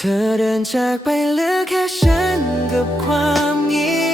เธอเดินจากไปเหลือแค่ฉันกับความเงียบ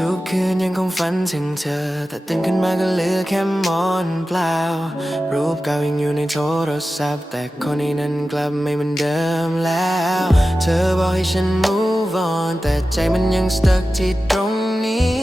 ทุกคืนยังคงฝันถึงเธอ แต่ตื่นขึ้นมาก็เหลือแค่หมอนเปล่า รูปเก่ายังอยู่ในโทรศัพท์ แต่คนนี้นั้นกลับไม่เหมือนเดิมแล้ว เธอบอกให้ฉัน move on แต่ใจมันยัง stuck ที่ตรงนี้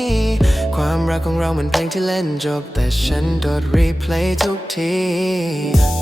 ความรักของเราเหมือนเพลงที่เล่นจบ แต่ฉันกด replay ทุกที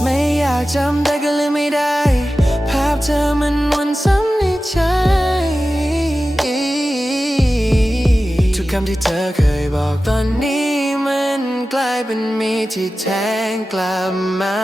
ไม่อยากจำแต่ก็ลืมไม่ได้ คำที่เธอเคยบอกตอนนี้มันกลายเป็นมีที่แทงกลับมา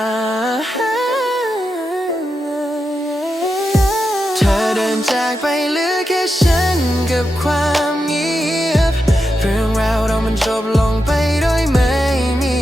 เธอเดินจากไปเหลือแค่ฉันกับความเงียบ เรื่องราวเรามันจบลงไปโดยไม่มี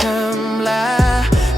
คำลา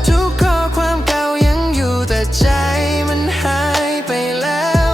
ทุกข้อความเก่ายังอยู่แต่ใจมันหายไปแล้ว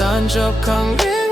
ตอนจบของเรื่อง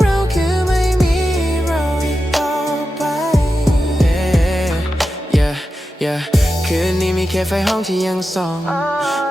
yeah yeah คืนนี้มีแค่ไฟห้องที่ยังส่อง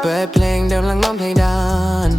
เปิดเพลงเดิมหลังล้อมเพลงดาน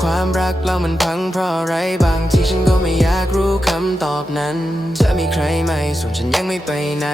ความรักเรามันพังเพราะอะไรบางทีฉันก็ไม่อยากรู้คำตอบนั้นจะมีใครไหมส่วนฉันยังไม่ไปไหน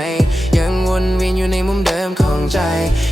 ยังวนเวียนอยู่ในมุมเดิมของใจ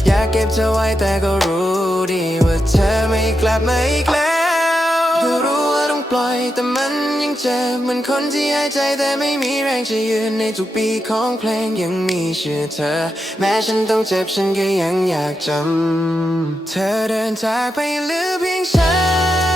อยากเก็บเธอไว้แต่ก็รู้ดีว่าเธอไม่กลับมาอีกแล้วก็รู้ว่าต้อง ปล่อย แต่มันยังเจ็บเหมือนคนที่หายใจแต่ไม่มีแรงจะยืนในทุกปีของเพลงยังมีชื่อเธอ แม้ฉันต้องเจ็บฉันก็ยังอยากจำเธอเดินจากไปหรือเพียงฉัน